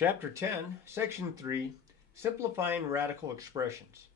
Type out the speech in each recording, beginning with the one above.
Chapter 10, Section 3, Simplifying Radical Expressions.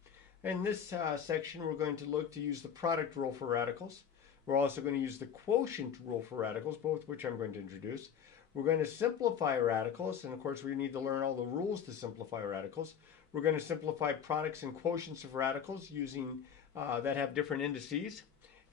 In this uh, section, we're going to look to use the product rule for radicals. We're also going to use the quotient rule for radicals, both which I'm going to introduce. We're going to simplify radicals, and of course we need to learn all the rules to simplify radicals. We're going to simplify products and quotients of radicals using uh, that have different indices.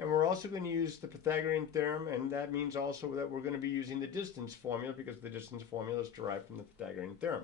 And we're also going to use the Pythagorean theorem, and that means also that we're going to be using the distance formula because the distance formula is derived from the Pythagorean theorem.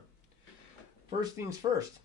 First things first,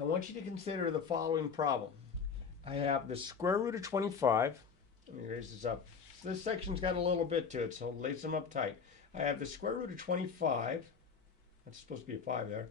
I want you to consider the following problem. I have the square root of 25. Let me raise this up. This section's got a little bit to it, so lace them up tight. I have the square root of 25. That's supposed to be a 5 there.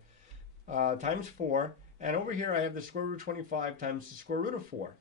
Uh, times 4. And over here I have the square root of 25 times the square root of 4.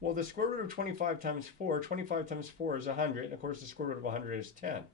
Well, the square root of 25 times 4, 25 times 4 is 100. And of course, the square root of 100 is 10.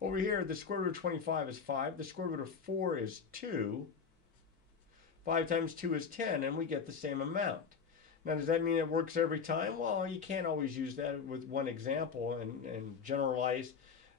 Over here, the square root of 25 is 5. The square root of 4 is 2. 5 times 2 is 10, and we get the same amount. Now, does that mean it works every time? Well, you can't always use that with one example and, and generalize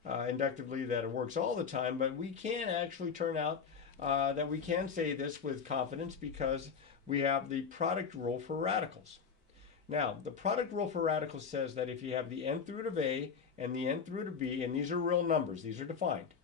uh, inductively that it works all the time, but we can actually turn out uh, that we can say this with confidence because we have the product rule for radicals. Now, the product rule for radicals says that if you have the nth root of a and the nth root of b, and these are real numbers, these are defined,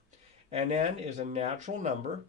and n is a natural number,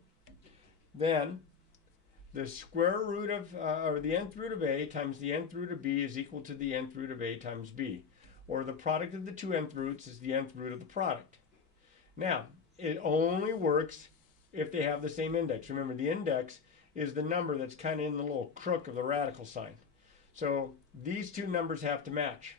then the square root of, uh, or the nth root of a times the nth root of b is equal to the nth root of a times b. Or the product of the two nth roots is the nth root of the product. Now, it only works if they have the same index. Remember, the index is the number that's kind of in the little crook of the radical sign. So these two numbers have to match.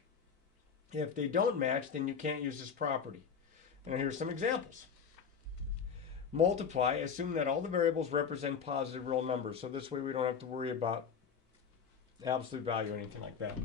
If they don't match, then you can't use this property. And here's some examples. Multiply, assume that all the variables represent positive real numbers. So this way we don't have to worry about absolute value or anything like that.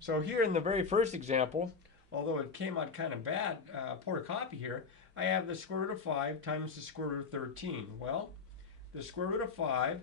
So here in the very first example, although it came out kind of bad, uh, poor copy here, I have the square root of 5 times the square root of 13. Well, the square root of 5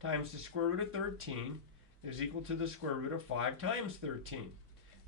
times the square root of 13 is equal to the square root of 5 times 13.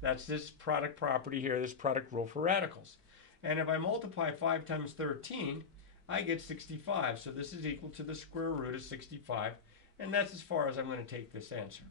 That's this product property here, this product rule for radicals. And if I multiply 5 times 13, I get 65. So this is equal to the square root of 65. And that's as far as I'm going to take this answer.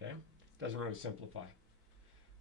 Okay? Doesn't really simplify.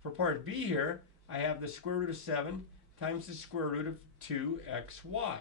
For part B here, I have the square root of 7 times the square root of 2xy.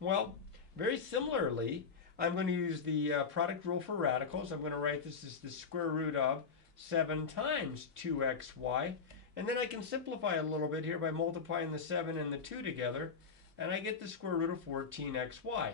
Well, very similarly, I'm going to use the uh, product rule for radicals. I'm going to write this as the square root of 7 times 2xy. And then I can simplify a little bit here by multiplying the 7 and the 2 together. And I get the square root of 14xy.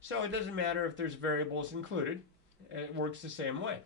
So it doesn't matter if there's variables included. It works the same way.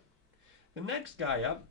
The next guy up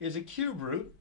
is a cube root.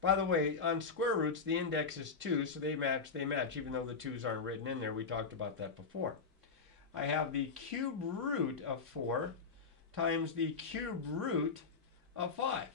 By the way, on square roots, the index is 2, so they match, they match, even though the 2's aren't written in there. We talked about that before. I have the cube root of 4 times the cube root of 5.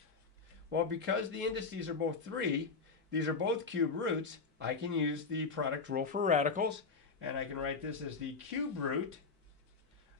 Well, because the indices are both 3, these are both cube roots, I can use the product rule for radicals, and I can write this as the cube root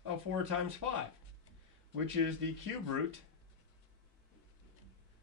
of 4 times 5, which is the cube root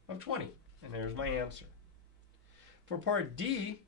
of 20. And there's my answer. For part D,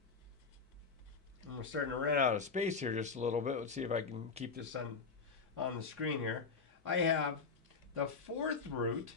I'm starting to run out of space here just a little bit. Let's see if I can keep this on, on the screen here. I have the fourth root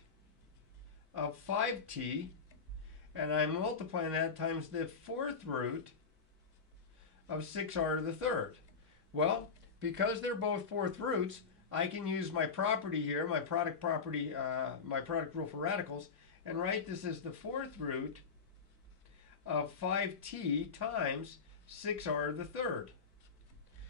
of 5t, and I'm multiplying that times the fourth root of 6r to the third. Well, because they're both fourth roots, I can use my property here, my product property, uh, my product rule for radicals, and write this as the fourth root of 5t times 6r to the third.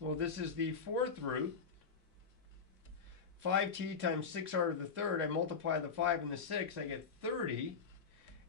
Well, this is the fourth root. 5t times 6r to the third, I multiply the 5 and the 6, I get 30.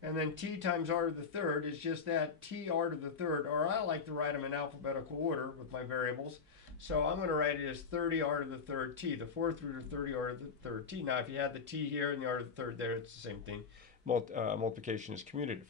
And then t times r to the third is just that tr to the third, or I like to write them in alphabetical order with my variables. So I'm going to write it as 30r to the third t, the fourth root of 30r to the third t. Now, if you had the t here and the r to the third there, it's the same thing. Mult uh, multiplication is commutative.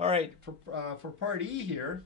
All right, for, uh, for part E here,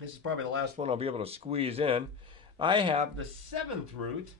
this is probably the last one I'll be able to squeeze in. I have the seventh root.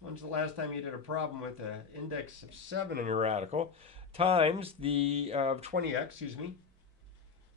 When's the last time you did a problem with an index of 7 in your radical? Times the uh, 20x, excuse me,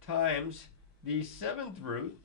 times the seventh root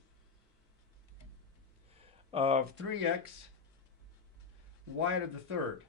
of 3x y to the third.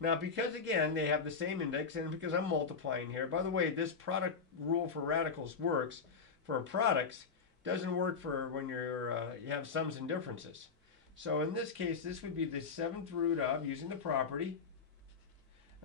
Now, because again, they have the same index, and because I'm multiplying here, by the way, this product rule for radicals works for products, doesn't work for when you're uh, you have sums and differences. So in this case, this would be the seventh root of, using the property.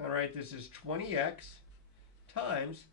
All right, this is 20x times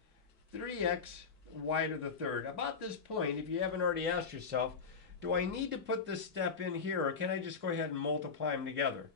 3x y to the third. About this point, if you haven't already asked yourself, do I need to put this step in here, or can I just go ahead and multiply them together?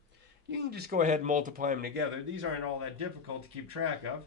You can just go ahead and multiply them together. These aren't all that difficult to keep track of.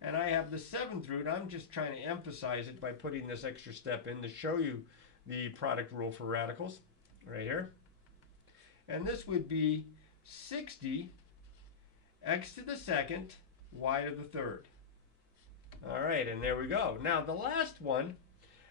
And I have the seventh root. I'm just trying to emphasize it by putting this extra step in to show you the product rule for radicals right here. And this would be 60 x to the second, y to the third. All right, and there we go. Now the last one,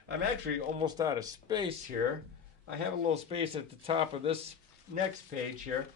I'm actually almost out of space here. I have a little space at the top of this next page here.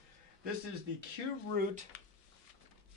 This is the cube root.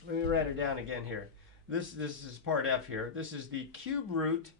Let me write it down again here. This, this is part F here. This is the cube root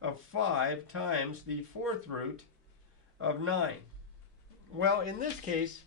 of 5 times the fourth root of 9. Well, in this case,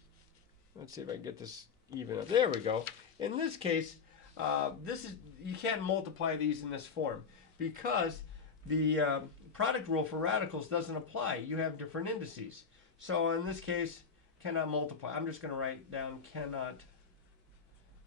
let's see if I can get this even up. There we go. In this case, uh, this is you can't multiply these in this form because the uh, product rule for radicals doesn't apply. You have different indices. So in this case, cannot multiply. I'm just going to write down cannot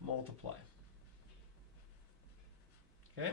multiply. Okay?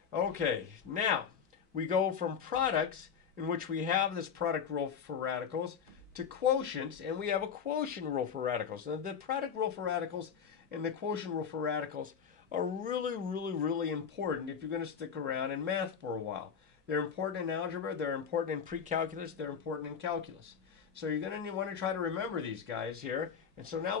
Okay, now we go from products in which we have this product rule for radicals to quotients, and we have a quotient rule for radicals. Now, the product rule for radicals and the quotient rule for radicals are really, really, really important if you're going to stick around in math for a while. They're important in algebra, they're important in pre-calculus, they're important in calculus. So you're going to want to try to remember these guys here. And so now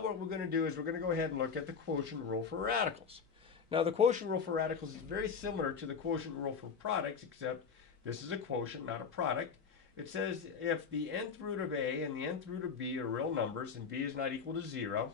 what we're going to do is we're going to go ahead and look at the quotient rule for radicals. Now the quotient rule for radicals is very similar to the quotient rule for products, except this is a quotient, not a product. It says if the nth root of a and the nth root of b are real numbers and b is not equal to 0,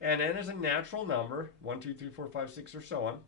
and n is a natural number, 1, 2, 3, 4, 5, 6, or so on,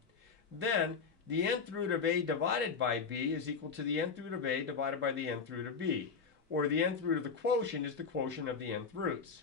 then the nth root of a divided by b is equal to the nth root of a divided by the nth root of b. Or the nth root of the quotient is the quotient of the nth roots.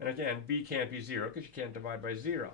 And again, b can't be 0 because you can't divide by 0.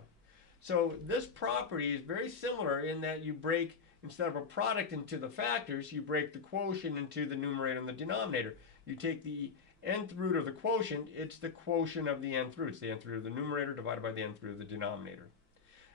So this property is very similar in that you break, instead of a product into the factors, you break the quotient into the numerator and the denominator. You take the nth root of the quotient, it's the quotient of the nth root. It's the nth root of the numerator divided by the nth root of the denominator.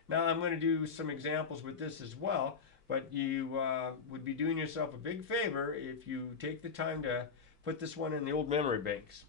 Now I'm going to do some examples with this as well, but you uh, would be doing yourself a big favor if you take the time to put this one in the old memory banks.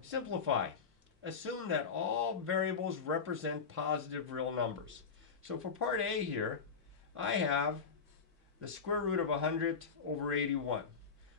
Simplify. Assume that all variables represent positive real numbers. So for part A here, I have the square root of 100 over 81.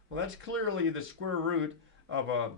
Well, that's clearly the square root of a,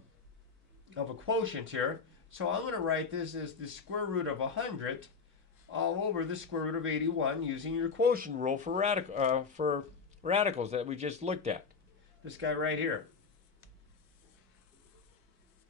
of a quotient here. So I'm going to write this as the square root of 100 all over the square root of 81 using your quotient rule for, radical, uh, for radicals that we just looked at. This guy right here.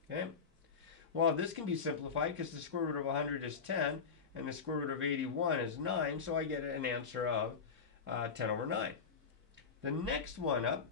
Okay. Well, this can be simplified because the square root of 100 is 10 and the square root of 81 is 9, so I get an answer of uh, 10 over 9. The next one up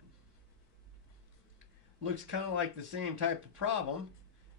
looks kind of like the same type of problem.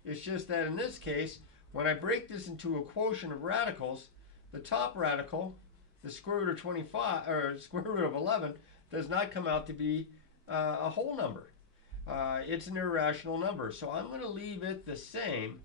It's just that in this case, when I break this into a quotient of radicals, the top radical, the square root of 25, or square root of 11, does not come out to be uh, a whole number. Uh, it's an irrational number. So I'm going to leave it the same,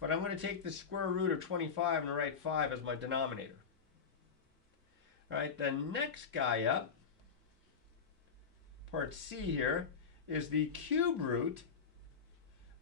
but I'm going to take the square root of 25 and write 5 as my denominator. All right, the next guy up, part C here, is the cube root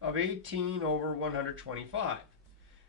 of 18 over 125.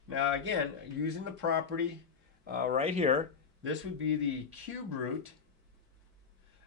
Now again, using the property uh, right here, this would be the cube root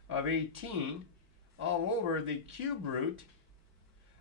of 18 all over the cube root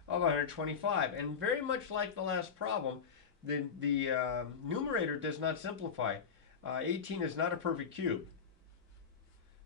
of 125. And very much like the last problem, the, the uh, numerator does not simplify. Uh, 18 is not a perfect cube.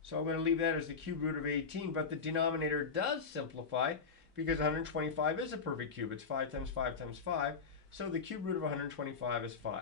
So I'm going to leave that as the cube root of 18, but the denominator does simplify because 125 is a perfect cube. It's 5 times 5 times 5, so the cube root of 125 is 5.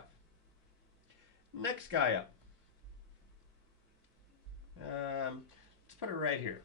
Next guy up. Um, let's put it right here.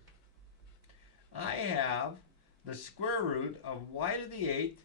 I have the square root of y to the eighth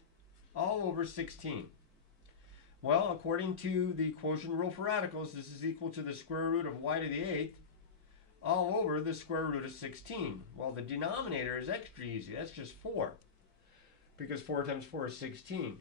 all over 16. Well, according to the quotient rule for radicals, this is equal to the square root of y to the eighth all over the square root of 16. Well, the denominator is extra easy. That's just 4 because 4 times 4 is 16.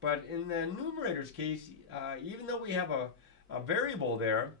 But in the numerator's case, uh, even though we have a, a variable there,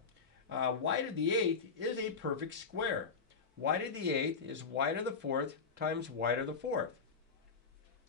uh, y to the eighth is a perfect square. Y to the eighth is y to the fourth times y to the fourth.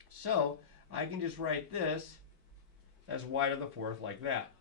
So I can just write this as y to the fourth like that.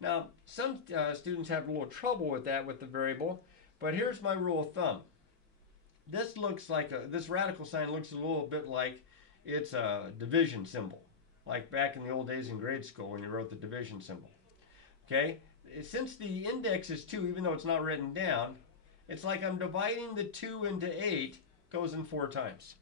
Now, some uh, students have a little trouble with that with the variable, but here's my rule of thumb. This looks like a, this radical sign looks a little bit like it's a division symbol, like back in the old days in grade school when you wrote the division symbol. Okay, since the index is 2, even though it's not written down, it's like I'm dividing the 2 into 8, goes in 4 times.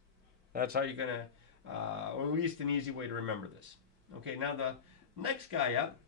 That's how you're going to, uh, or at least an easy way to remember this. Okay, now the next guy up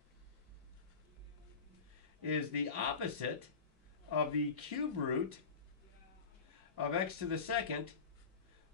is the opposite of the cube root of x to the second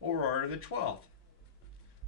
or r to the 12th.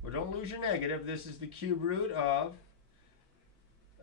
Well, don't lose your negative. This is the cube root of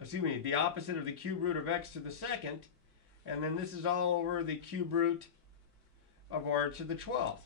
excuse me, the opposite of the cube root of x to the second, and then this is all over the cube root of r to the 12th.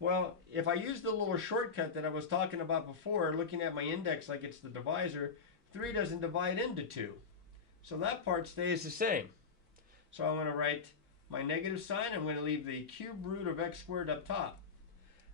Well, if I use the little shortcut that I was talking about before, looking at my index like it's the divisor, 3 doesn't divide into 2. So that part stays the same. So I'm going to write my negative sign. I'm going to leave the cube root of x squared up top.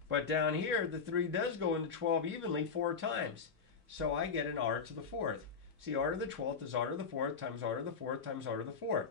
But down here, the 3 does go into 12 evenly four times. So I get an r to the fourth. See, r to the 12th is r to the 4th times r to the 4th times r to the 4th.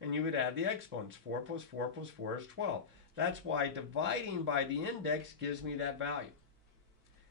And you would add the exponents. 4 plus 4 plus 4 is 12. That's why dividing by the index gives me that value.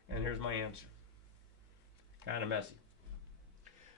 And here's my answer. Kind of messy.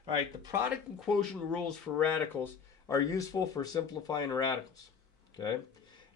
All right, the product and quotient rules for radicals are useful for simplifying radicals. Okay.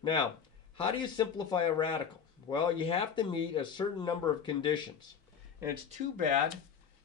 Now, how do you simplify a radical? Well, you have to meet a certain number of conditions. And it's too bad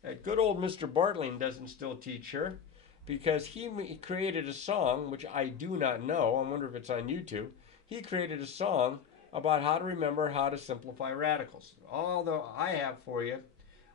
that good old Mr. Bartling doesn't still teach here because he created a song, which I do not know. I wonder if it's on YouTube. He created a song about how to remember how to simplify radicals. All that I have for you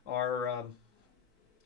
are um,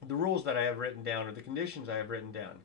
the rules that I have written down or the conditions I have written down.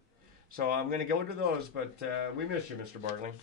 So I'm going to go into those, but uh, we miss you, Mr. Bartling.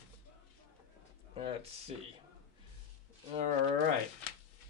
Let's see. All right.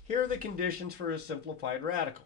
Here are the conditions for a simplified radical.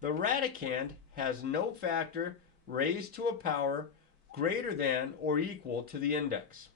The radicand has no factor raised to a power greater than or equal to the index.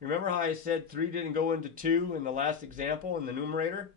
Remember how I said 3 didn't go into 2 in the last example in the numerator?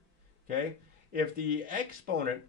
Okay. If the exponent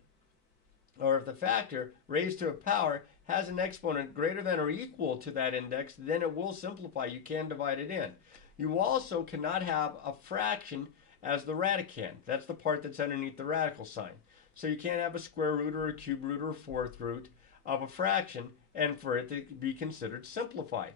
or if the factor raised to a power has an exponent greater than or equal to that index, then it will simplify. You can divide it in. You also cannot have a fraction as the radicand. That's the part that's underneath the radical sign. So you can't have a square root or a cube root or a fourth root of a fraction and for it to be considered simplified.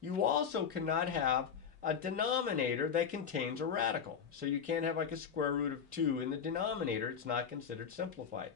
You also cannot have a denominator that contains a radical. So you can't have like a square root of 2 in the denominator. It's not considered simplified.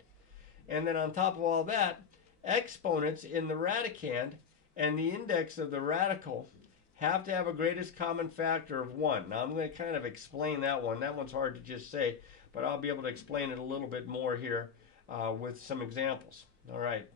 And then on top of all that, exponents in the radicand and the index of the radical have to have a greatest common factor of 1. Now I'm going to kind of explain that one. That one's hard to just say but I'll be able to explain it a little bit more here uh, with some examples. All right.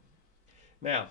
Now,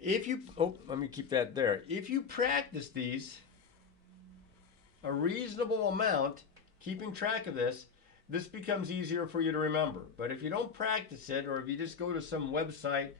if you, oh, let me keep that there. If you practice these a reasonable amount, keeping track of this, this becomes easier for you to remember. But if you don't practice it, or if you just go to some website,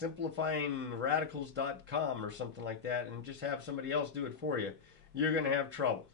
simplifyingradicals.com or something like that, and just have somebody else do it for you, you're going to have trouble.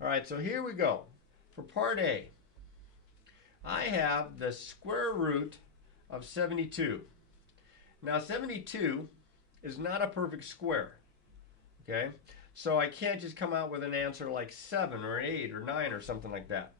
All right, so here we go. For part A, I have the square root of 72. Now 72 is not a perfect square, okay? So I can't just come out with an answer like 7 or 8 or 9 or something like that.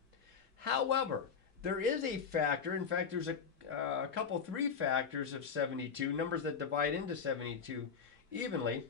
However, there is a factor, in fact there's a, uh, a couple, three factors of 72, numbers that divide into 72 evenly,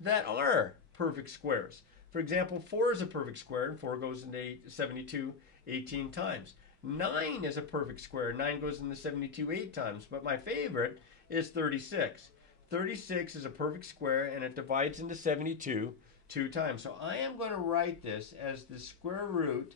that are perfect squares. For example, 4 is a perfect square, and 4 goes into 72 18 times. 9 is a perfect square. 9 goes into 72 8 times. But my favorite is 36. 36 is a perfect square, and it divides into 72 two times. So I am going to write this as the square root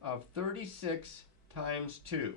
of 36 times 2.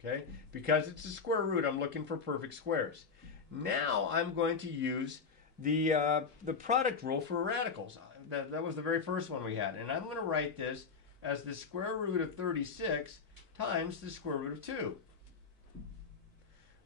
Okay, because it's a square root, I'm looking for perfect squares. Now I'm going to use the, uh, the product rule for radicals. That, that was the very first one we had. And I'm going to write this as the square root of 36 times the square root of 2.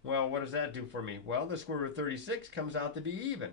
Well, what does that do for me? Well, the square root of 36 comes out to be even.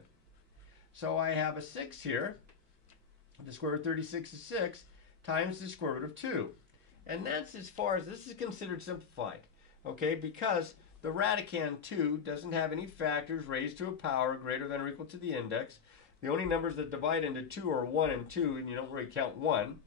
So I have a 6 here. The square root of 36 is 6 times the square root of 2. And that's as far as this is considered simplified. Okay, because the radicand 2 doesn't have any factors raised to a power greater than or equal to the index. The only numbers that divide into 2 are 1 and 2, and you don't really count 1.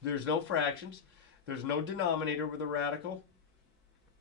There's no fractions. There's no denominator with a radical.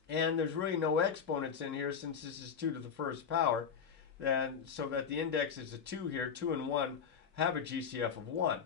And there's really no exponents in here since this is 2 to the first power. And so that the index is a 2 here, 2 and 1 have a GCF of 1.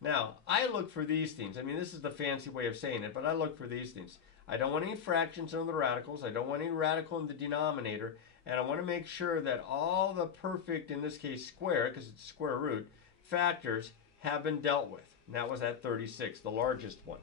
Now, I look for these things. I mean, this is the fancy way of saying it, but I look for these things. I don't want any fractions in the radicals. I don't want any radical in the denominator. And I want to make sure that all the perfect, in this case square, because it's square root, factors have been dealt with. And that was at 36, the largest one.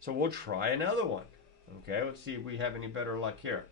So we'll try another one. Okay, let's see if we have any better luck here.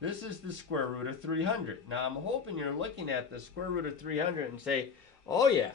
This is the square root of 300. Now I'm hoping you're looking at the square root of 300 and say, oh yeah,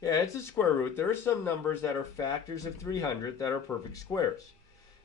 yeah, it's a square root. There are some numbers that are factors of 300 that are perfect squares.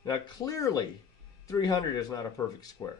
Now clearly, 300 is not a perfect square.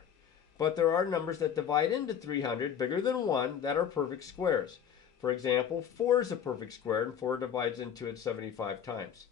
But there are numbers that divide into 300 bigger than 1 that are perfect squares. For example, 4 is a perfect square and 4 divides into it 75 times.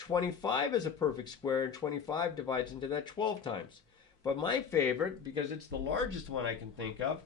25 is a perfect square and 25 divides into that 12 times. But my favorite, because it's the largest one I can think of,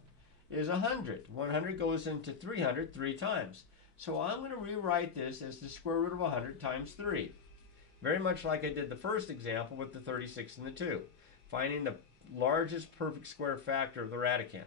is 100. 100 goes into 300 three times. So I'm going to rewrite this as the square root of 100 times 3. Very much like I did the first example with the 36 and the 2. Finding the largest perfect square factor of the radicand.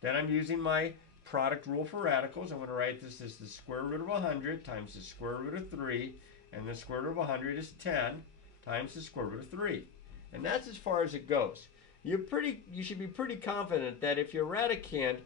Then I'm using my product rule for radicals. I'm going to write this as the square root of 100 times the square root of 3. And the square root of 100 is 10 times the square root of 3. And that's as far as it goes. You're pretty, you should be pretty confident that if your radicand,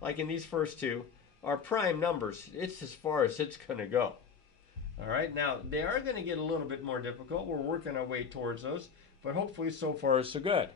like in these first two, are prime numbers, it's as far as it's going to go. All right, now they are going to get a little bit more difficult. We're working our way towards those, but hopefully so far so good.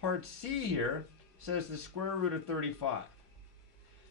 Part C here says the square root of 35.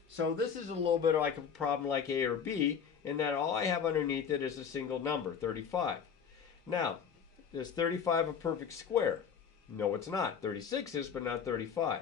So this is a little bit like a problem like A or B in that all I have underneath it is a single number, 35. Now, is 35 a perfect square? No, it's not. 36 is, but not 35.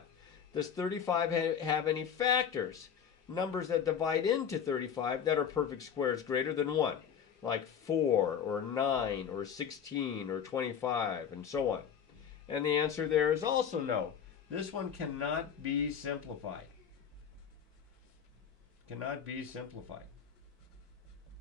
Does 35 ha have any factors? numbers that divide into 35 that are perfect squares greater than 1, like 4 or 9 or 16 or 25 and so on. And the answer there is also no. This one cannot be simplified. Cannot be simplified.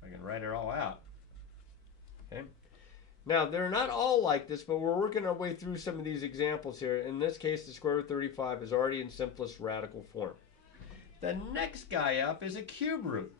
I can write it all out. Okay. Now, they're not all like this, but we're working our way through some of these examples here. In this case, the square root of 35 is already in simplest radical form. The next guy up is a cube root.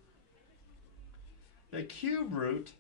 The cube root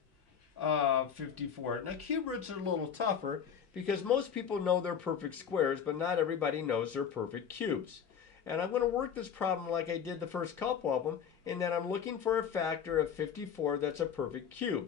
of 54. Now cube roots are a little tougher because most people know they're perfect squares, but not everybody knows they're perfect cubes. And I'm going to work this problem like I did the first couple of them, in that I'm looking for a factor of 54 that's a perfect cube.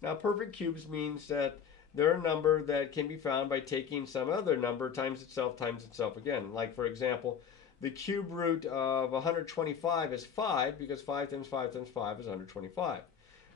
Now perfect cubes means that they're a number that can be found by taking some other number times itself times itself again. Like for example, the cube root of 125 is 5 because 5 times 5 times 5 is 125.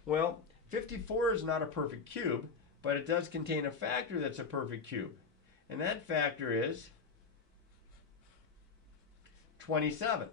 Well, 54 is not a perfect cube, but it does contain a factor that's a perfect cube. And that factor is 27.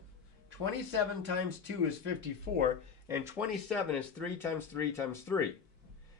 27 times 2 is 54, and 27 is 3 times 3 times 3,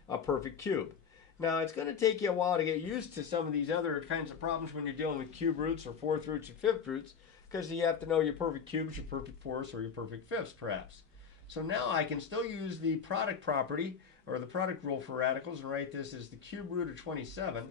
a perfect cube. Now, it's going to take you a while to get used to some of these other kinds of problems when you're dealing with cube roots or fourth roots or fifth roots, because you have to know your perfect cubes, your perfect fourths, or your perfect fifths, perhaps. So now I can still use the product property, or the product rule for radicals, and write this as the cube root of 27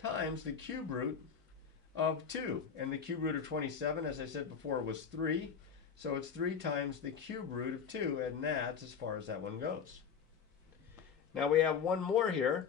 times the cube root of 2. And the cube root of 27, as I said before, was 3. So it's 3 times the cube root of 2, and that's as far as that one goes. Now we have one more here,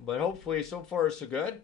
but hopefully so far so good.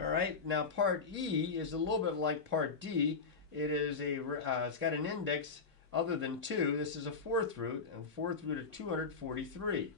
All right, now part E is a little bit like part D. It is a, uh, it's got an index other than 2. This is a fourth root, and fourth root of 243.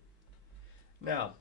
Now,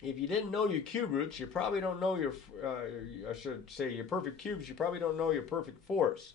if you didn't know your cube roots, you probably don't know your, uh, I should say your perfect cubes, you probably don't know your perfect fours.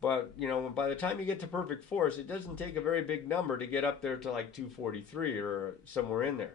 But, you know, by the time you get to perfect force, it doesn't take a very big number to get up there to like 243 or somewhere in there.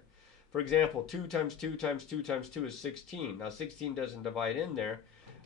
For example, 2 times 2 times 2 times 2 is 16. Now, 16 doesn't divide in there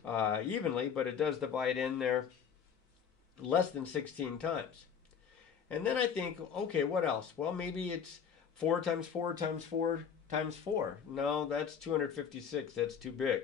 uh, evenly, but it does divide in there less than 16 times. And then I think, okay, what else? Well, maybe it's 4 times 4 times 4 times 4. No, that's 256. That's too big.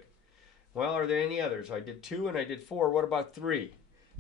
Well, are there any others? I did 2 and I did 4. What about 3?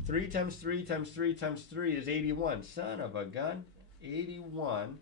3 times 3 times 3 times 3 is 81. Son of a gun. 81.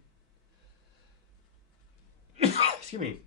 Excuse me.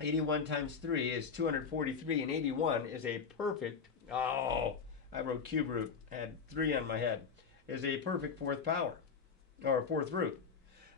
81 times 3 is 243, and 81 is a perfect. Oh, I wrote cube root. Had 3 on my head. Is a perfect fourth power, or fourth root.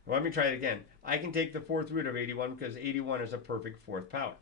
Well, let me try it again. I can take the fourth root of 81 because 81 is a perfect fourth power.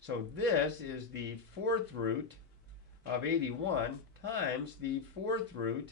So this is the fourth root of 81 times the fourth root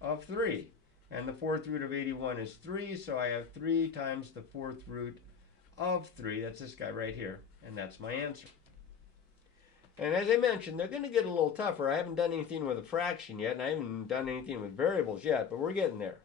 of 3. And the fourth root of 81 is 3, so I have 3 times the fourth root of 3. That's this guy right here, and that's my answer. And as I mentioned, they're going to get a little tougher. I haven't done anything with a fraction yet, and I haven't done anything with variables yet, but we're getting there.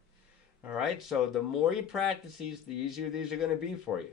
All right, so the more you practice these, the easier these are going to be for you.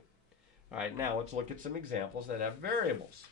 All right, now let's look at some examples that have variables.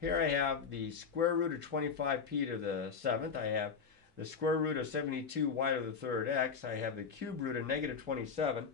Here I have the square root of 25p to the 7th. I have the square root of 72y to the third x. I have the cube root of negative 27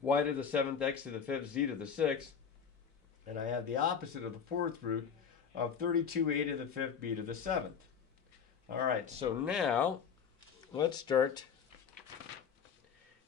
y to the 7th x to the 5th z to the 6th. And I have the opposite of the fourth root of 32a to the 5th b to the 7th. All right, so now let's start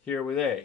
here with a.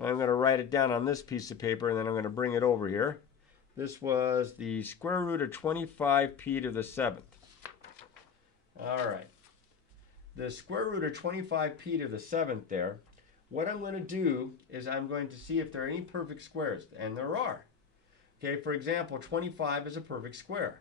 I'm going to write it down on this piece of paper and then I'm going to bring it over here. This was the square root of 25p to the 7th. All right. The square root of 25p to the 7th there, what I'm going to do is I'm going to see if there are any perfect squares, and there are. Okay, for example, 25 is a perfect square.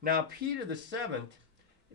Now, p to the 7th,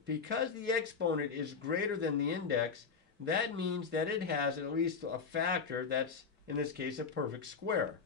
because the exponent is greater than the index, that means that it has at least a factor that's, in this case, a perfect square.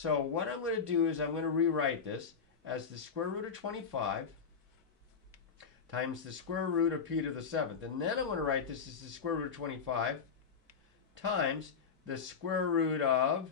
So what I'm going to do is I'm going to rewrite this as the square root of 25 times the square root of p to the 7th. And then I'm going to write this as the square root of 25 times the square root of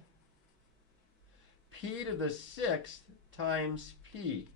p to the 6th times p.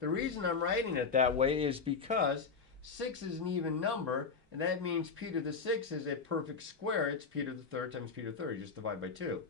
The reason I'm writing it that way is because 6 is an even number, and that means p to the 6th is a perfect square. It's p to the 3rd times p to the 3rd. You just divide by 2.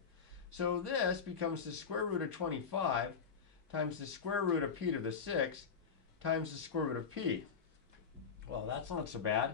So this becomes the square root of 25 times the square root of p to the 6 times the square root of p. Well, that's not so bad.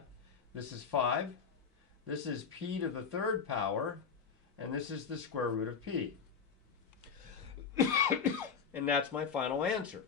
This is 5. This is p to the third power. And this is the square root of p. and that's my final answer.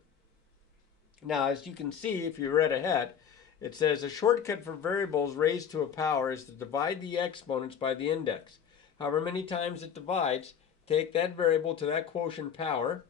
Now, as you can see, if you read ahead, it says a shortcut for variables raised to a power is to divide the exponents by the index. However many times it divides, take that variable to that quotient power,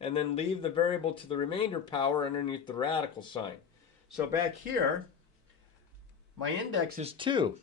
and then leave the variable to the remainder power underneath the radical sign. So back here, my index is 2.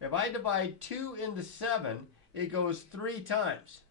If I divide 2 into 7, it goes 3 times.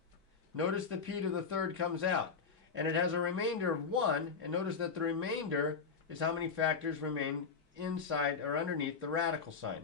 Notice the p to the third comes out. And it has a remainder of 1, and notice that the remainder is how many factors remain inside or underneath the radical sign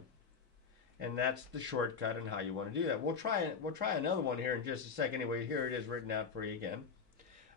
and that's the shortcut and how you want to do that. We'll try we'll try another one here in just a second. Anyway, here it is written out for you again.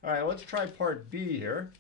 All right, let's try part B here.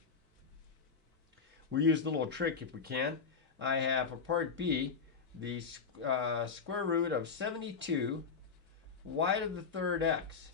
We use the little trick if we can. I have for part B the uh, square root of 72 y to the third x.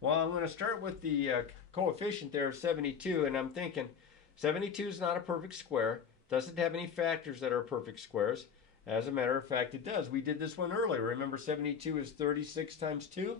Well, I'm going to start with the uh, coefficient there of 72, and I'm thinking 72 is not a perfect square, doesn't have any factors that are perfect squares. As a matter of fact, it does. We did this one earlier. Remember 72 is 36 times 2?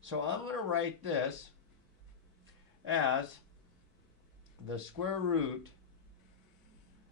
So I'm going to write this as the square root.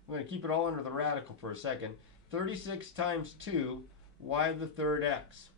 I'm going to keep it all under the radical for a second. 36 times 2, y to the third x.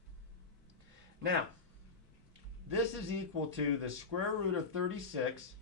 Now, this is equal to the square root of 36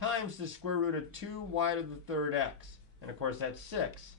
times the square root of 2y to the third x. And of course, that's 6.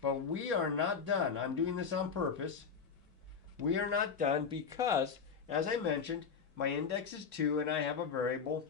But we are not done. I'm doing this on purpose. We are not done because, as I mentioned, my index is 2 and I have a variable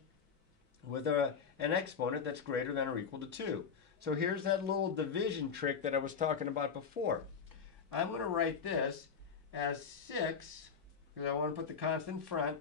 with a, an exponent that's greater than or equal to 2. So here's that little division trick that I was talking about before. I'm going to write this as 6 because I want to put the constant in front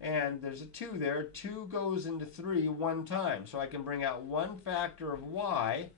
and there's a 2 there. 2 goes into 3 one time. So I can bring out one factor of y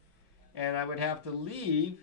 and I would have to leave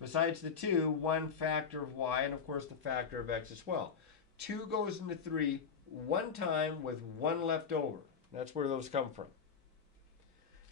besides the 2 one factor of y and of course the factor of x as well. 2 goes into 3 one time with one left over. That's where those come from.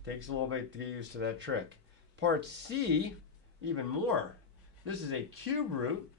Takes a little bit to get used to that trick. Part C, even more. This is a cube root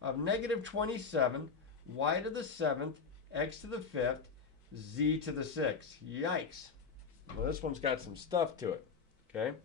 of negative 27, y to the 7th, x to the 5th, z to the 6th. Yikes. Well, this one's got some stuff to it. Okay?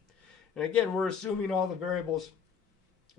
And again, we're assuming all the variables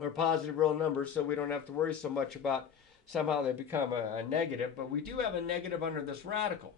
are positive real numbers, so we don't have to worry so much about somehow they become a, a negative, but we do have a negative under this radical.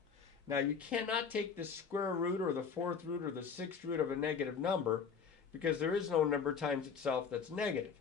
Now, you cannot take the square root or the fourth root or the sixth root of a negative number because there is no number times itself that's negative,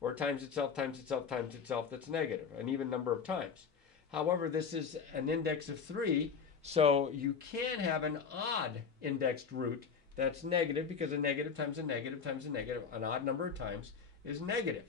or times itself times itself times itself that's negative, an even number of times. However, this is an index of 3, so you can have an odd indexed root that's negative because a negative times a negative times a negative, an odd number of times, is negative.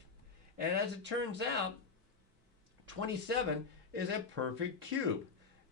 And as it turns out, 27 is a perfect cube.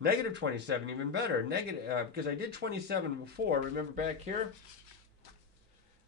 Negative 27, even better. Negative, uh, because I did 27 before. Remember back here?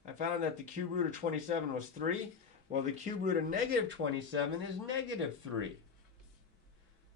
I found that the cube root of 27 was 3. Well, the cube root of negative 27 is negative 3.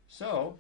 So,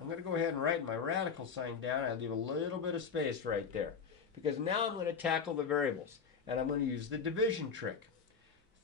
I'm going to go ahead and write my radical sign down. I leave a little bit of space right there. Because now I'm going to tackle the variables. And I'm going to use the division trick.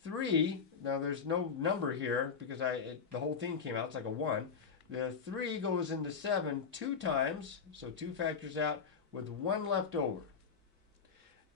3, now there's no number here because I it, the whole thing came out, it's like a 1. The 3 goes into 7 two times, so 2 factors out with 1 left over.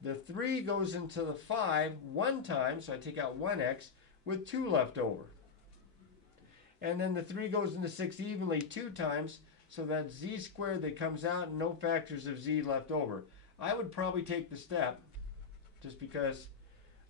The 3 goes into the 5 one time, so I take out 1x with 2 left over. And then the 3 goes into 6 evenly two times, so that z squared that comes out, no factors of z left over. I would probably take the step, just because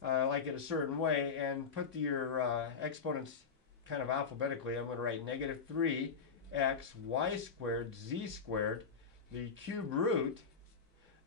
uh, like it a certain way and put your uh, exponents kind of alphabetically. I'm going to write negative 3 x y squared z squared, the cube root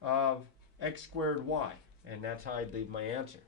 of x squared y. And that's how I'd leave my answer.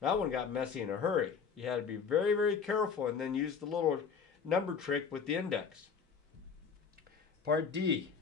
That one got messy in a hurry. You had to be very, very careful and then use the little number trick with the index. Part D.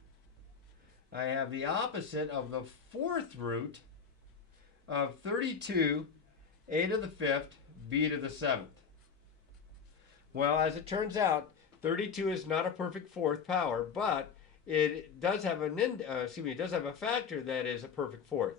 I have the opposite of the fourth root of 32 a to the fifth, b to the seventh. Well, as it turns out, 32 is not a perfect fourth power, but it does have an uh, excuse me, it does have a factor that is a perfect fourth,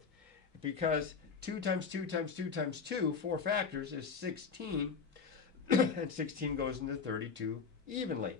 because 2 times 2 times 2 times 2, four factors, is 16, and 16 goes into 32 evenly.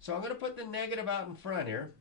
So I'm going to put the negative out in front here,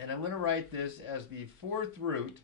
and I'm going to write this as the fourth root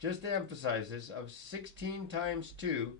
just to emphasize this, of 16 times 2,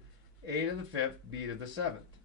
a to the fifth, b to the seventh.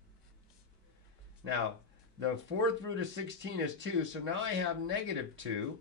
Now, the fourth root of 16 is 2, so now I have negative 2.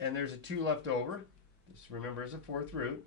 And there's a 2 left over. Just remember as a fourth root.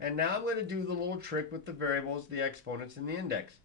And now I'm going to do the little trick with the variables, the exponents, and the index.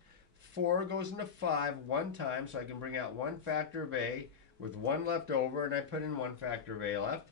4 goes into 5 one time, so I can bring out one factor of a with 1 left over, and I put in one factor of a left.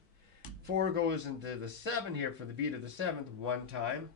4 goes into the 7 here for the b to the 7th one time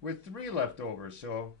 with 3 left over. So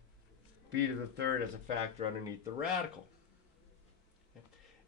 b to the third as a factor underneath the radical.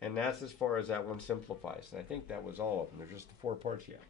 And that's as far as that one simplifies. And I think that was all of them. There's just the four parts yet.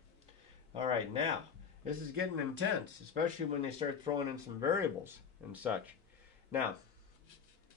All right, now, this is getting intense, especially when they start throwing in some variables and such. Now,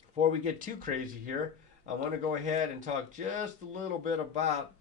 before we get too crazy here, I want to go ahead and talk just a little bit about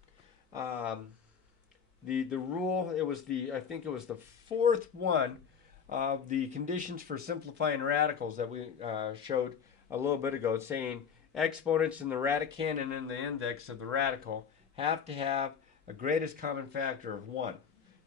um, the the rule it was the I think it was the fourth one of the conditions for simplifying radicals that we uh, showed a little bit ago, saying exponents in the radicand and in the index of the radical have to have a greatest common factor of 1.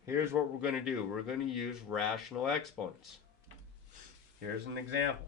Here's what we're going to do. We're going to use rational exponents. Here's an example.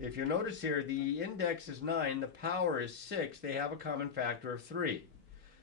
If you notice here, the index is 9, the power is 6, they have a common factor of 3.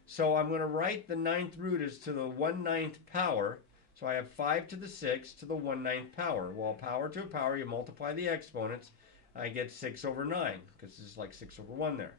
So I'm going to write the ninth root as to the 1 ninth power. So I have 5 to the 6 to the 1 ninth power. Well, power to a power, you multiply the exponents. I get 6 over 9, because this is like 6 over 1 there.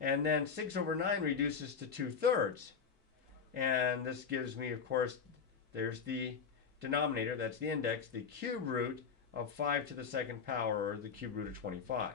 And then 6 over 9 reduces to 2 thirds. And this gives me, of course, there's the denominator, that's the index, the cube root of 5 to the second power, or the cube root of 25.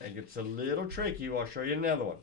It gets a little tricky. I'll show you another one.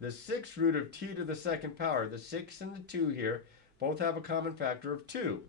The sixth root of t to the second power, the 6 and the 2 here, both have a common factor of 2.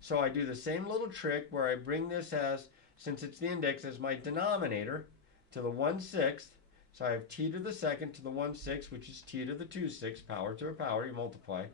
So I do the same little trick where I bring this as, since it's the index, as my denominator to the 1 sixth. So I have t to the second to the 1 sixth, which is t to the 2 sixth, power to a power, you multiply.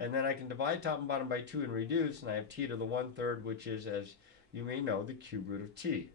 And then I can divide top and bottom by 2 and reduce, and I have t to the 1 third, which is, as you may know, the cube root of t.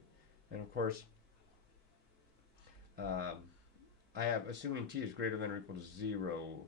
And of course, um, I have, assuming t is greater than or equal to 0.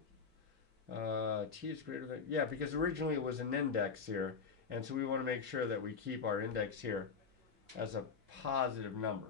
Uh, t is greater than, yeah, because originally it was an index here. And so we want to make sure that we keep our index here as a positive number.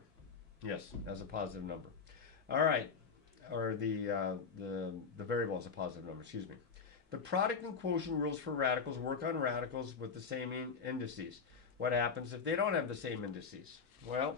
Yes, as a positive number. All right, or the, uh, the, the variable is a positive number, excuse me. The product and quotient rules for radicals work on radicals with the same in indices. What happens if they don't have the same indices? Well,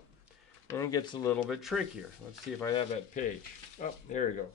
then it gets a little bit trickier. Let's see if I have that page. Oh, there we go.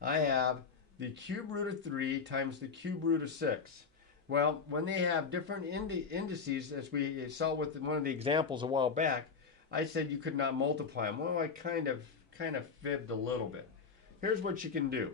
I have the cube root of 3 times the cube root of 6. Well, when they have different indi indices, as we saw with one of the examples a while back, I said you could not multiply them. Well, I kind of kind of fibbed a little bit. Here's what you can do.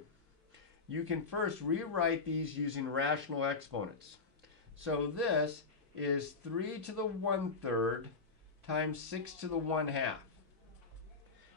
You can first rewrite these using rational exponents. So this is 3 to the 1 third times 6 to the 1 half.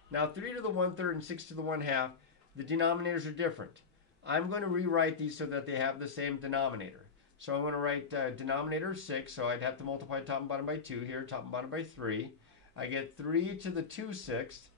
Now 3 to the 1 third and 6 to the 1 half, the denominators are different. I'm going to rewrite these so that they have the same denominator. So I'm going to write uh, denominator 6, so I'd have to multiply top and bottom by 2 here, top and bottom by 3. I get 3 to the 2 sixths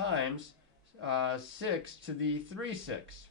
times uh, 6 to the 3 sixths.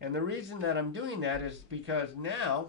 And the reason that I'm doing that is because now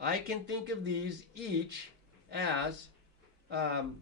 I can think of these each as um,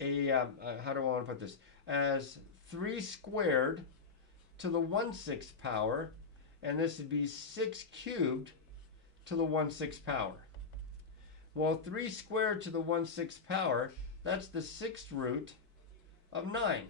a, um, uh, how do I want to put this? As 3 squared to the 1 6th power, and this would be 6 cubed to the 1 6th power. Well, 3 squared to the 1 6th power, that's the 6th root of 9.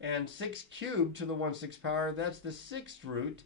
And 6 cubed to the 1 6th power, that's the 6th root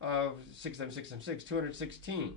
of 6 times 6 times 6, 216.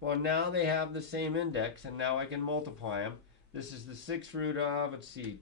Well, now they have the same index, and now I can multiply them. This is the 6th root of, let's see,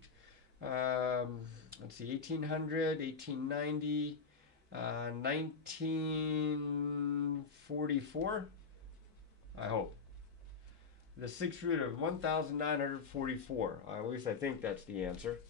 um, let's see, 1800, 1890, uh, 1944, I hope. The sixth root of 1944. Uh, at least I think that's the answer.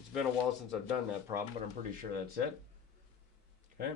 It's been a while since I've done that problem, but I'm pretty sure that's it. Okay.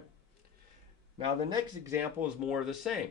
Now the next example is more of the same.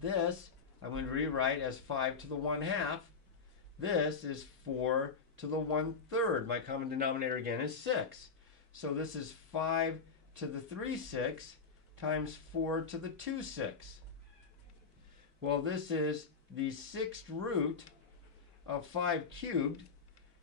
This I'm going to rewrite as 5 to the 1 half. This is 4 to the 1 third. My common denominator again is 6. So this is 5 to the 3 6 times 4 to the 2 6. Well, this is the sixth root of 5 cubed,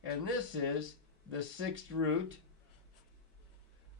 and this is the sixth root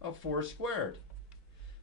of 4 squared.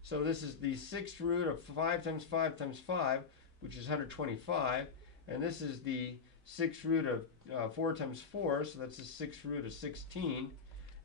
So this is the sixth root of 5 times 5 times 5, which is 125, and this is the sixth root of uh, 4 times 4, so that's the sixth root of 16.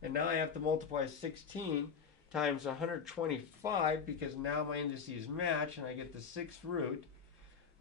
And now I have to multiply 16 times 125 because now my indices match and I get the sixth root.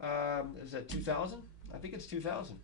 Um, is that 2,000? I think it's 2,000.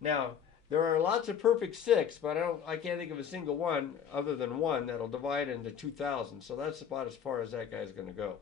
Now, there are lots of perfect six, but I don't. I can't think of a single one other than one that'll divide into 2,000. So that's about as far as that guy's going to go.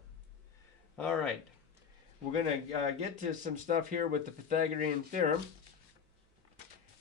All right, we're going to uh, get to some stuff here with the Pythagorean theorem.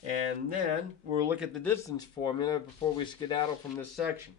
And then we'll look at the distance formula before we skedaddle from this section.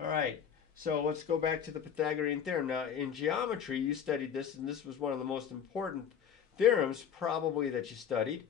All right, so let's go back to the Pythagorean theorem. Now, in geometry, you studied this, and this was one of the most important theorems probably that you studied.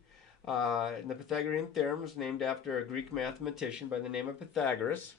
Uh, and the Pythagorean theorem was named after a Greek mathematician by the name of Pythagoras.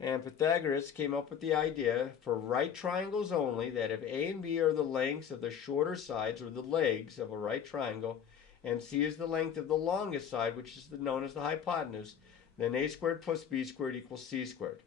And Pythagoras came up with the idea for right triangles only that if A and B are the lengths of the shorter sides or the legs of a right triangle, and C is the length of the longest side, which is known as the hypotenuse, then A squared plus B squared equals C squared.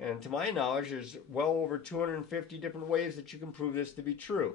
And to my knowledge, there's well over 250 different ways that you can prove this to be true.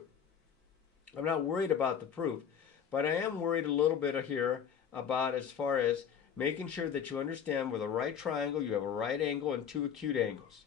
I'm not worried about the proof, but I am worried a little bit here about as far as making sure that you understand with a right triangle, you have a right angle and two acute angles.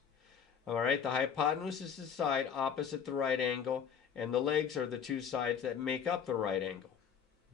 All right, the hypotenuse is the side opposite the right angle, and the legs are the two sides that make up the right angle.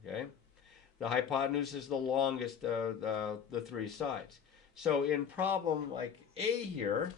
Okay, the hypotenuse is the longest of the, the three sides. So in problem like A here,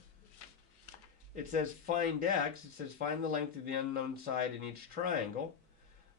it says find x. It says find the length of the unknown side in each triangle.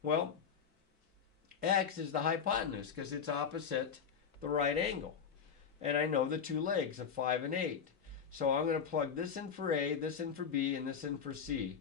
Well, x is the hypotenuse because it's opposite the right angle. And I know the two legs of 5 and 8. So I'm going to plug this in for A, this in for B, and this in for C.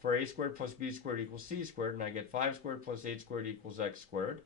For A squared plus B squared equals C squared, and I get 5 squared plus 8 squared equals X squared.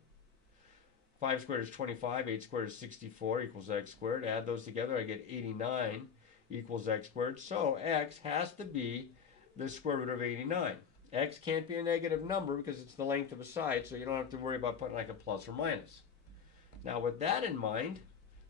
5 squared is 25, 8 squared is 64 equals X squared. Add those together, I get 89 equals X squared. So X has to be the square root of 89. X can't be a negative number because it's the length of a side, so you don't have to worry about putting like a plus or minus. Now with that in mind,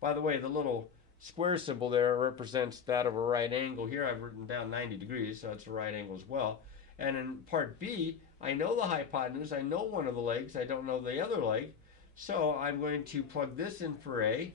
by the way, the little square symbol there represents that of a right angle. Here I've written down 90 degrees, so that's a right angle as well. And in part B, I know the hypotenuse, I know one of the legs, I don't know the other leg. So I'm going to plug this in for A.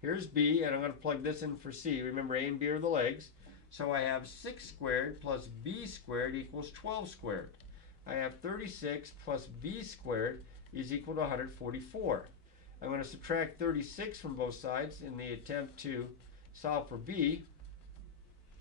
Here's B, and I'm going to plug this in for C. Remember, A and B are the legs. So I have 6 squared plus B squared equals 12 squared. I have 36 plus B squared is equal to 144. I'm going to subtract 36 from both sides in the attempt to solve for b,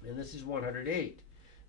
and this is 108.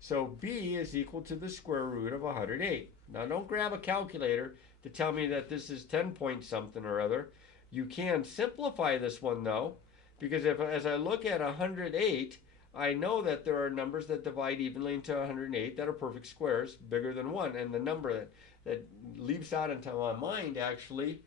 So b is equal to the square root of 108. Now don't grab a calculator to tell me that this is 10 point something or other. You can simplify this one though, because if as I look at 108, I know that there are numbers that divide evenly into 108 that are perfect squares, bigger than 1. And the number that, that leaps out into my mind actually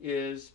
is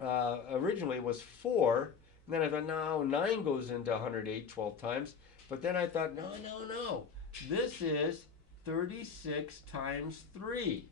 uh, originally was 4. And then I thought, no, 9 goes into 108 12 times. But then I thought, no, no, no. This is 36 times 3.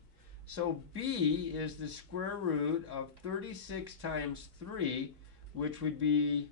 So b is the square root of 36 times 3, which would be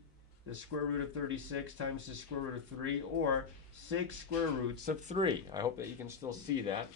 the square root of 36 times the square root of 3, or 6 square roots of 3. I hope that you can still see that.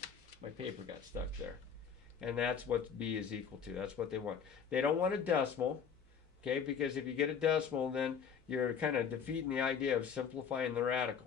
My paper got stuck there and that's what b is equal to. That's what they want. They don't want a decimal, okay, because if you get a decimal, then you're kind of defeating the idea of simplifying the radical.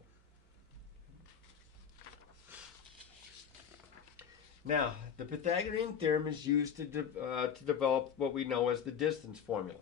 Now, the Pythagorean theorem is used to, de uh, to develop what we know as the distance formula.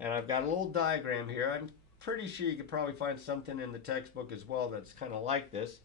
And I've got a little diagram here. I'm pretty sure you could probably find something in the textbook as well that's kind of like this.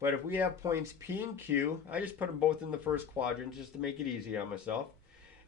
But if we have points P and Q, I just put them both in the first quadrant just to make it easy on myself.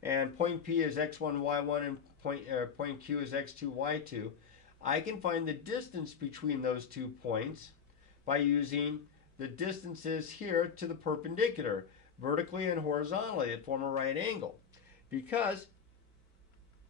And point P is x1, y1, and point, uh, point Q is x2, y2. I can find the distance between those two points by using the distances here to the perpendicular, vertically and horizontally that form a right angle. Because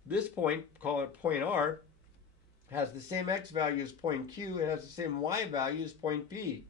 this point, call it point R, has the same x value as point Q, it has the same y value as point P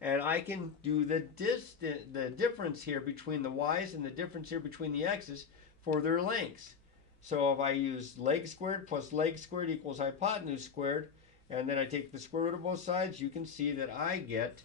and I can do the distance, the difference here between the y's and the difference here between the x's for their lengths. So if I use leg squared plus leg squared equals hypotenuse squared, and then I take the square root of both sides, you can see that I get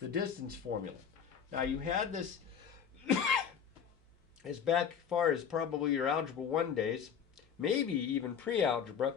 the distance formula. Now you had this as back far as probably your Algebra 1 days, maybe even pre-algebra,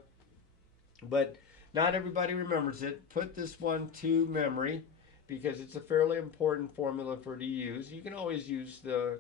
but not everybody remembers it. Put this one to memory because it's a fairly important formula for to use. You can always use the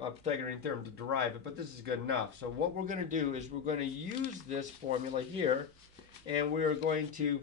uh, Pythagorean theorem to derive it, but this is good enough. So what we're going to do is we're going to use this formula here, and we are going to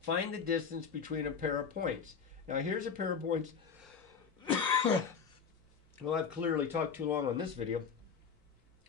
find the distance between a pair of points. Now here's a pair of points. well, I've clearly talked too long on this video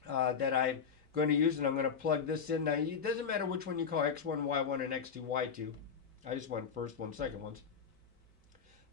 uh, that I'm going to use, and I'm going to plug this in. Now, it doesn't matter which one you call x1, y1, and x2, y2. I just want first one, second ones.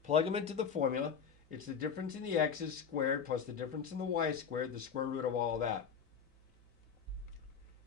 Plug them into the formula. It's the difference in the x's squared plus the difference in the y squared, the square root of all of that.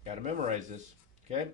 Got to memorize this, okay?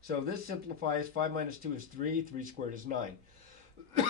So this simplifies. 5 minus 2 is 3. 3 squared is 9.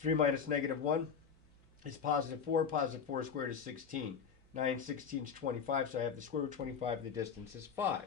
3 minus negative 1 is positive 4. Positive 4 squared is 16. 9 16 is 25, so I have the square root of 25, the distance is 5.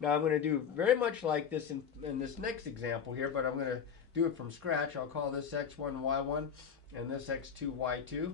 Now I'm going to do very much like this in, in this next example here, but I'm going to do it from scratch. I'll call this x1, y1, and this x2, y2.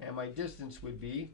And my distance would be,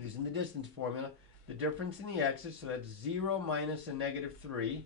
using the distance formula, the difference in the x's, so that's 0 minus a negative 3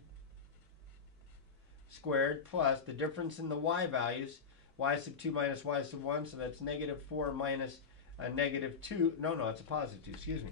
squared plus the difference in the y values, y sub 2 minus y sub 1, so that's negative 4 minus a negative 2. No, no, it's a positive 2, excuse me.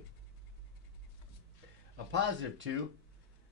A positive 2,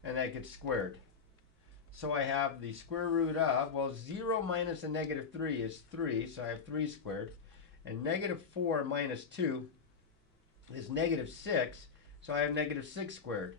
and that gets squared. So I have the square root of, well, 0 minus a negative 3 is 3, so I have 3 squared. And negative 4 minus 2 is negative 6, so I have negative 6 squared.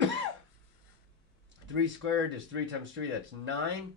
3 squared is 3 times 3, that's 9.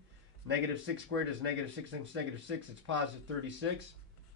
Negative 6 squared is negative 6 times negative 6, it's positive 36.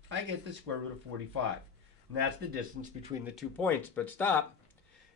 I get the square root of 45. And that's the distance between the two points. But stop.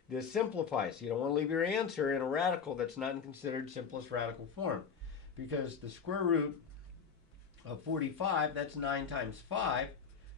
This simplifies. You don't want to leave your answer in a radical that's not considered simplest radical form. Because the square root of 45, that's 9 times 5.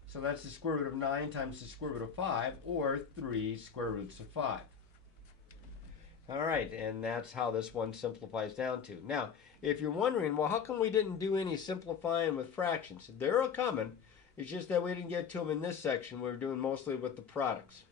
So that's the square root of 9 times the square root of 5, or 3 square roots of 5. All right, and that's how this one simplifies down to. Now, if you're wondering, well, how come we didn't do any simplifying with fractions? They're a coming. It's just that we didn't get to them in this section. We are doing mostly with the products.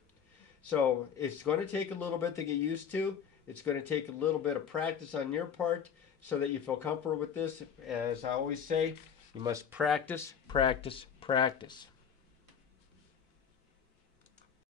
So it's going to take a little bit to get used to. It's going to take a little bit of practice on your part so that you feel comfortable with this. As I always say, you must practice, practice, practice.